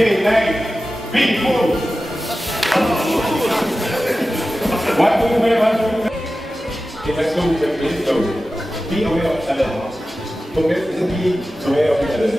Nine. Be full. One, two, three. Okay, let's go with this. Go. Be aware of each other. Focus is be aware of each other.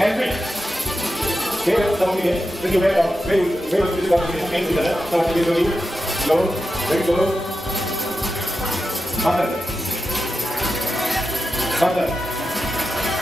Henry. Okay, let's come here. Look wait, wait, together. Come on, slowly. Slow, very slow. Button. Button.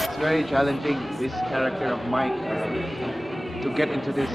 It's very challenging, this character of Mike, uh, to get into this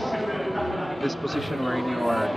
this position where you are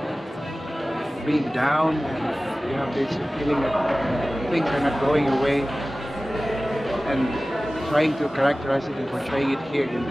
being down and you have this feeling that things are not going your way and trying to characterize it and portray it here in,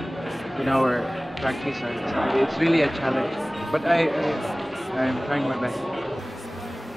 in our practice. It's, it's really a challenge, but I, I, I'm trying my best.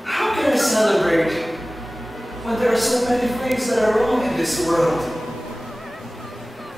How can I celebrate when there are so many things that are wrong in this world?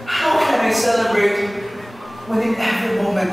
How can I celebrate when in every moment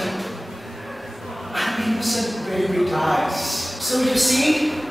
an innocent baby dies? So you see,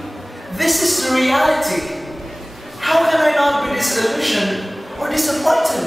this is the reality. How can I not be disillusioned or disappointed?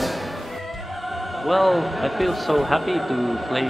Well, I feel so happy to play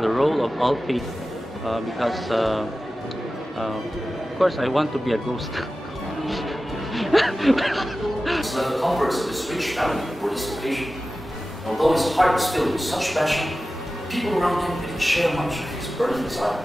the role of Alfie uh, because, uh, uh, of course, I want to be a ghost. the of his rich family for this occasion. Although his heart was filled with such passion, people around him didn't share much of his burning desire.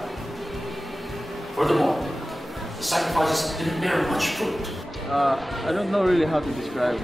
Furthermore, the sacrifices didn't bear much fruit. Uh, I don't know really how to describe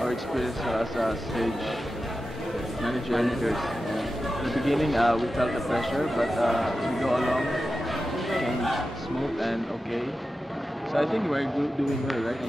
our experience as a stage manager. Managers. In the beginning, uh, we felt the pressure, but uh, as we go along, it became smooth and okay. So I think we're doing well, right?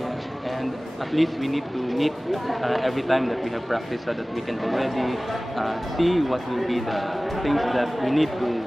and at least we need to meet uh, every time that we have practice so that we can already uh, see what will be the things that we need to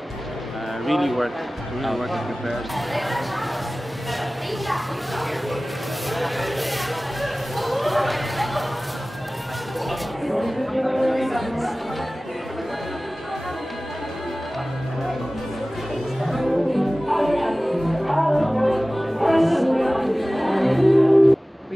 uh, really work To really work and prepare.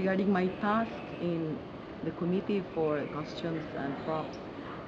Regarding my task in the committee for costumes and props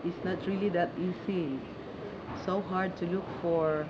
it's not really that easy. So hard to look for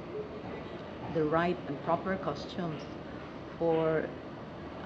the right and proper costumes for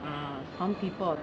uh, some people.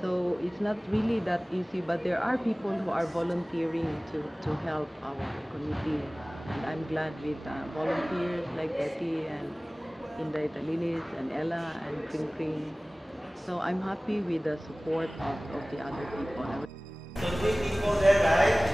So it's not really that easy but there are people who are volunteering to, to help our committee. And i'm glad with uh, volunteers like betty and Inday Talinis and Ella and Pring Pring so I'm happy with the support of, of the other people. So three people there, right?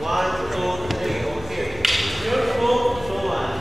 One, two, three, okay. Your smoke, so one.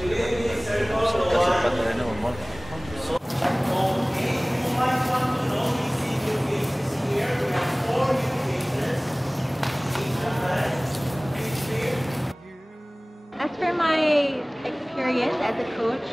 Within this circle, so one. So, okay. You might want to know these new faces here. We have four new faces. Each of us. Please. As for my experience as a coach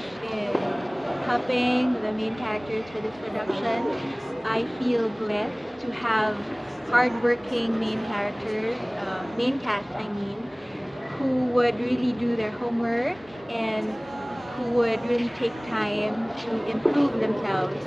in helping the main characters for this production, I feel blessed to have hardworking main characters, uh, main cast I mean, who would really do their homework and who would really take time to improve themselves.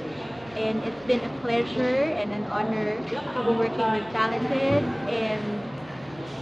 And it's been a pleasure and an honor to be working with talented and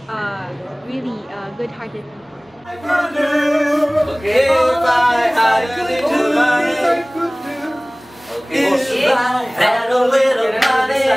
uh, really uh, good-hearted people. If I had a little money, if I had a little money,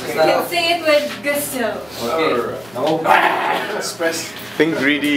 You can say it with gusto. no express. Think greedy.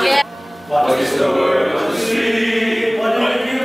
Yeah. What is the of the street? What do you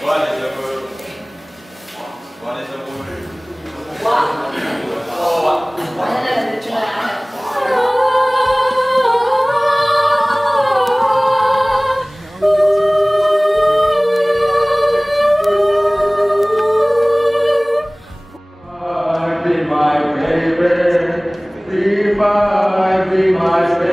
What is the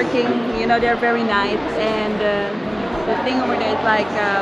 working, you know, they're very nice and uh, the thing over there is like uh,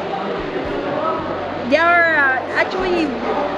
they are uh, actually,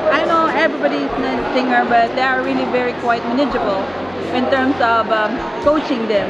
I know everybody is a singer but they are really very quite manageable in terms of um, coaching them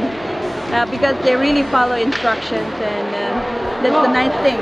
uh, because they really follow instructions and uh, that's the nice thing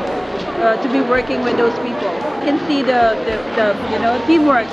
uh, to be working with those people. You can see the, the, the you know teamwork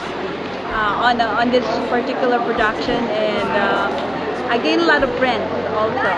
on on this particular production and I gain a lot of friends also.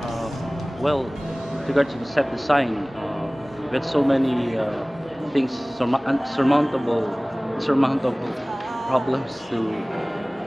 Uh, well, with regard to the set design, uh, we had so many uh, things, surma- unsurmountable, surmountable problems to,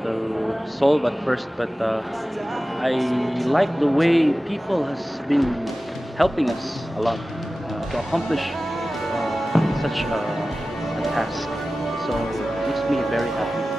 to solve at first, but uh, I like the way people has been helping us a lot uh, to accomplish uh, such a, a task. So it makes me very happy.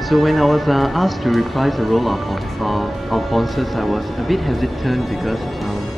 So when I was uh, asked to reprise the role of, of uh, Alphonsus, I was a bit hesitant because um,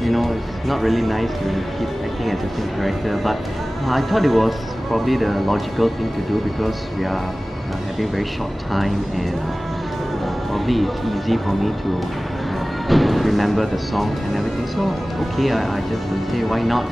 you know it's not really nice to keep acting as the same character. But uh, I thought it was probably the logical thing to do because we are uh, having very short time and uh, probably it's easy for me to uh, remember the songs and everything. So okay, I, I just say why not.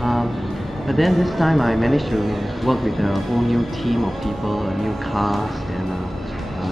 Um, but then this time I managed to work with a whole new team of people, a new cast, and uh,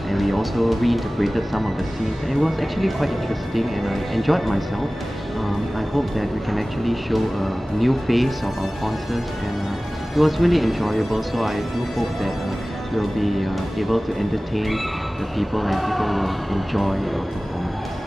and we also reintegrated some of the scenes. And it was actually quite interesting, and I enjoyed myself. Um, I hope that we can actually show a new face of Alphonsus, and uh, it was really enjoyable. So I do hope that uh, we'll be uh, able to entertain the people, and people will enjoy our performance.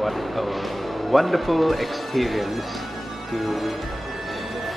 what a wonderful experience to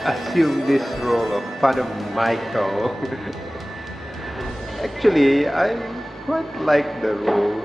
assume this role of Father Michael. Actually, I quite like the role.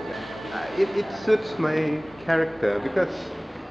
Uh, It, it suits my character because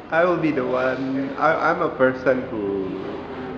I will be the one. I, I'm a person who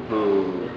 who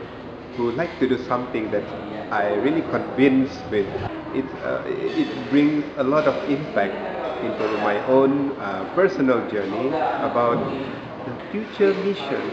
who like to do something that I really convinced with. It uh, it brings a lot of impact into my own uh, personal journey about the future mission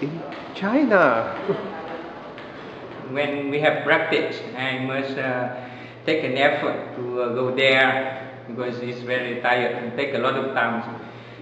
in China. when we have practice, I must uh, take an effort to uh, go there because it's very tired and take a lot of time.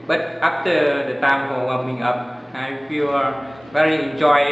But after the time for warming up, I feel very enjoy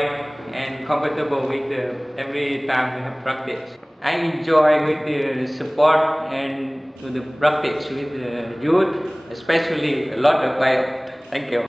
and comfortable with uh, every time we have practice. I enjoy with the support and to the practice with the youth, especially a lot of bio. Thank you.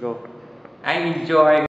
Go. I enjoy